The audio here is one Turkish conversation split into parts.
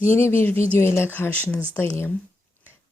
Yeni bir video ile karşınızdayım.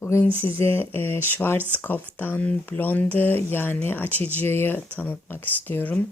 Bugün size e, Schwarzkopf'tan Blonde yani açıcıyı tanıtmak istiyorum.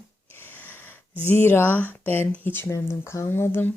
Zira ben hiç memnun kalmadım.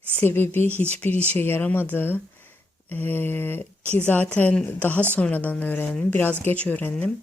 Sebebi hiçbir işe yaramadığı e, ki zaten daha sonradan öğrendim. Biraz geç öğrendim.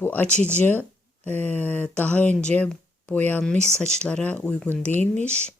Bu açıcı e, daha önce boyanmış saçlara uygun değilmiş.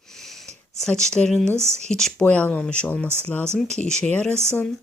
Saçlarınız hiç boyanmamış olması lazım ki işe yarasın.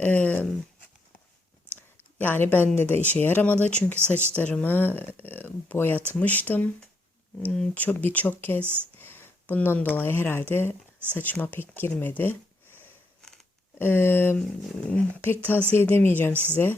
Ee, yani bende de işe yaramadı çünkü saçlarımı boyatmıştım Hmm, çok birçok kez. Bundan dolayı herhalde saçıma pek girmedi. Ee, pek tavsiye edemeyeceğim size.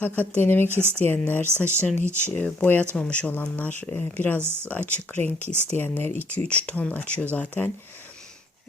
Fakat denemek isteyenler, saçlarını hiç e, boyatmamış olanlar, e, biraz açık renk isteyenler, 2-3 ton açıyor zaten.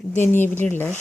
Deneyebilirler.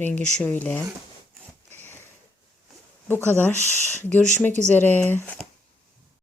Rengi şöyle. Bu kadar. Görüşmek üzere.